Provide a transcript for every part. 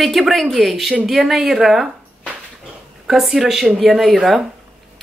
Sveiki, brangiai. Šiandieną yra. Kas yra šiandieną yra?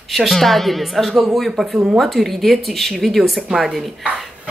Šeštadienis. Aš galvoju pafilmuoti ir įdėti šį video sekmadienį.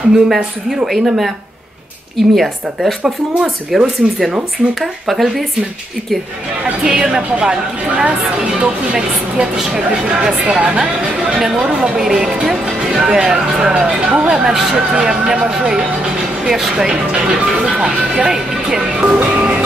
Nu, mes su vyru einame į miestą. Tai aš pafilmuosiu. Geros jums dienos. Nu ką, pakalbėsime. Iki. Atėjome pavalgyti mes į tokį meksikietišką kaip ir restoraną. Nenoriu labai rėkti, bet uh, buvome šitie nemažai prieš tai. Nu ką, gerai, iki.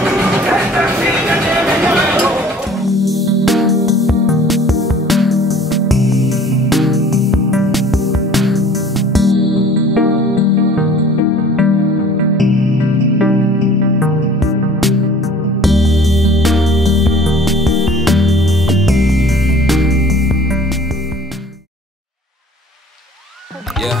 Yeah,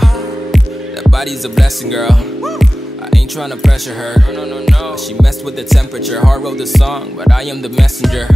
that body's a blessing, girl. Ain't trying to pressure her. No, no, no, no. She messed with the temperature. Hard wrote the song, but I am the messenger.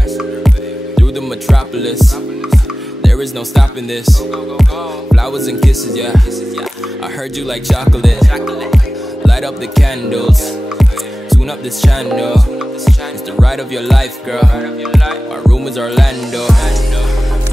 Through the metropolis, there is no stopping this. Flowers and kisses, yeah. I heard you like chocolate. Light up the candles. Tune up this channel. It's the ride of your life, girl. My room is Orlando.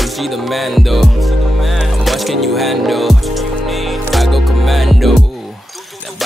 You see the man, though. How much can you handle? I go commando.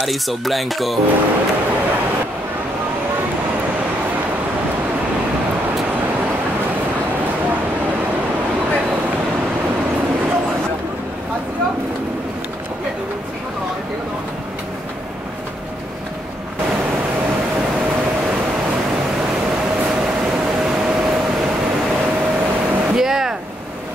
Paraíso Blanco.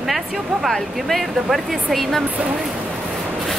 Brangiai, mes jau pavalgėme ir dabar tiesa einam Oi.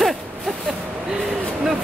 nu,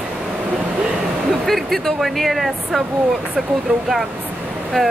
nupirkti dovanėlę savo, sakau, draugams, e,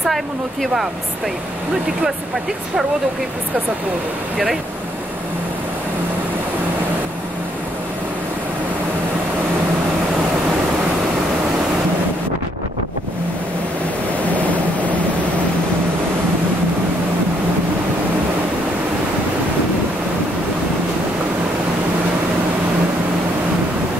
Simono tėvams. Taip. Nu, tikiuosi patiks, parodau, kaip viskas atrodo. Gerai?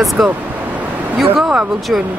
Let's go. You go, I will join you.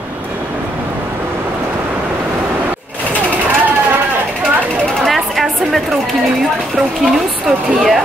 Mes esame traukinių, traukinių stotyje.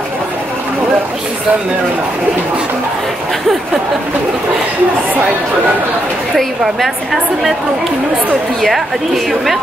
Tai va, mes esame traukinių stotyje, atėjome.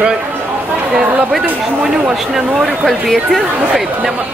Right. Ir labai daug žmonių, aš nenoriu kalbėti, nu kaip, nema,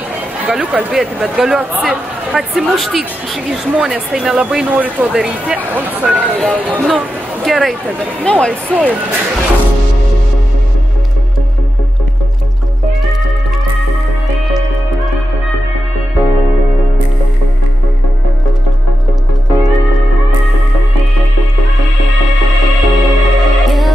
galiu kalbėti, bet galiu atsi, atsimušti į, žmonės, tai nelabai noriu to daryti. O, sorry. Nu, gerai tada. No, I saw it.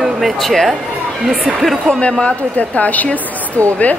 Atėjome čia, nusipirkome, matote, tašės stovi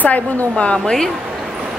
Simono mamai,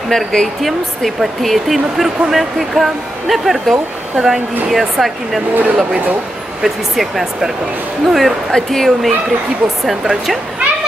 mergaitėms, taip pat tėtai nupirkome kai ką, ne per daug, kadangi jie sakė, nenori labai daug, bet vis tiek mes perkam. Nu ir atėjome į prekybos centrą čia,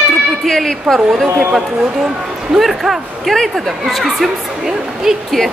truputėlį parodau, kaip atrodo. Nu ir ką, gerai tada, bučkis jums ir iki.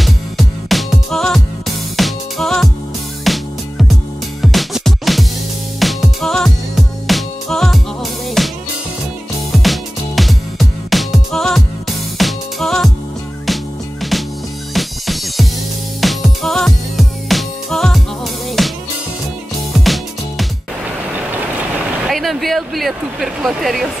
vėl bilietų pirk loterijos.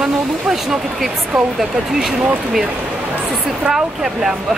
Mano lūpa, žinokit, kaip skauda, kad jūs žinotumėt. Susitraukia blemba.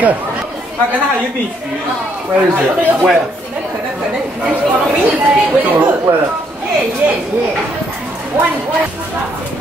Good. 它跟那个必须。 Where is it? Where? Go, Where? Quả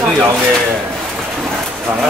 都有嘅，行啦。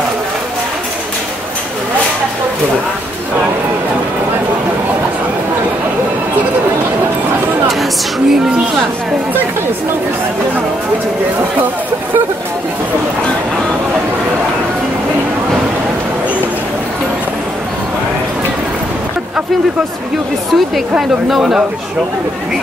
I think because you with suit, they kind of know now. a shop with meat.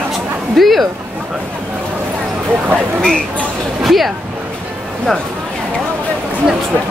Do you? Meat. Here. No. Next one.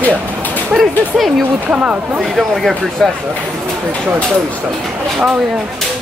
Here. But it's the same, you would come out, no? You don't want to go through Sasa. They try and sell you stuff. Oh, yeah.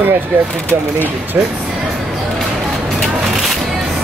We managed to get everything done we needed to.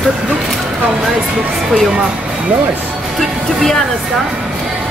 But look how nice looks for your mom. Nice. To, to be honest, huh?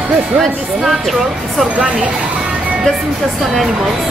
Yes, And it's I like it. natural, it's organic, it doesn't test on animals.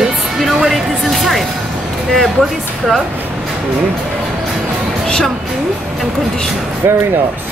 It's, you know what it is inside? Uh, body scrub, Mm-hmm. shampoo, and conditioner. Very nice.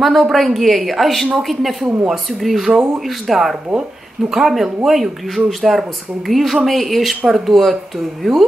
Mano brangieji, aš žinokit nefilmuosiu, grįžau iš darbo. Nu ką meluoju, grįžau iš darbo, sakau, grįžome iš parduotuvių.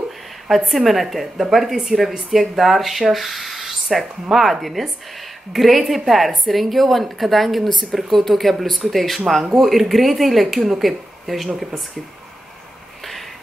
Atsimenate, dabar tais yra vis tiek dar šeš sekmadienis. Greitai persirengiau, kadangi nusipirkau tokią bliskutę iš mangų ir greitai lėkiu, nu kaip, nežinau kaip pasakyti.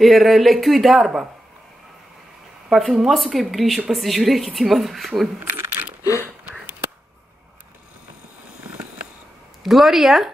Ir lėkiu į darbą. Pafilmuosiu, kaip grįšiu, pasižiūrėkite į mano šunį. Gloria?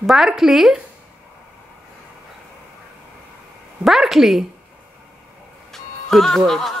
Barkley? Barkley? Good boy.